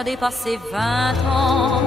a dépassé vingt ans,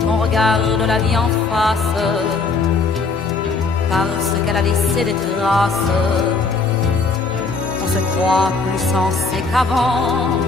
qu'on regarde la vie en face, parce qu'elle a laissé des traces. On se croit plus sensé qu'avant,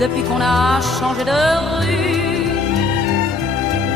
depuis qu'on a changé de rue,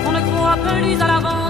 qu'on ne croit plus à l'aventure,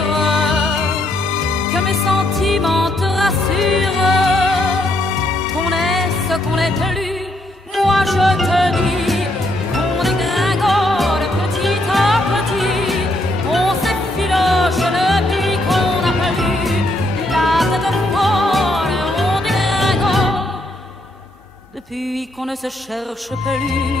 depuis qu'on ne se cherche plus,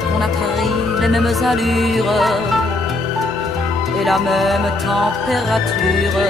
qu'on a pris les mêmes allures et la même température.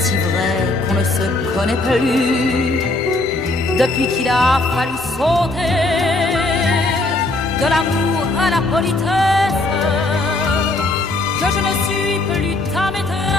Si vrai qu'on ne se connaît plus depuis qu'il a fallu sauter de l'amour à la politesse, que je ne suis plus ta maîtresse,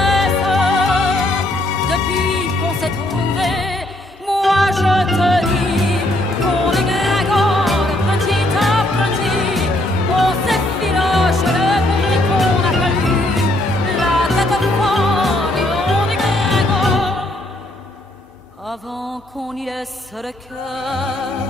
qu'on y laisse le cœur,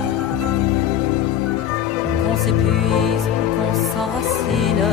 qu'on s'épuise, qu'on s'enracine,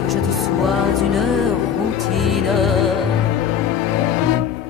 que je te sois une routine,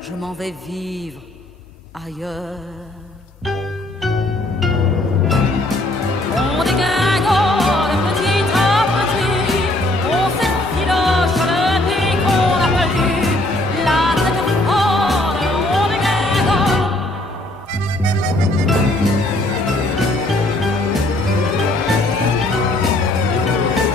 je m'en vais vivre ailleurs.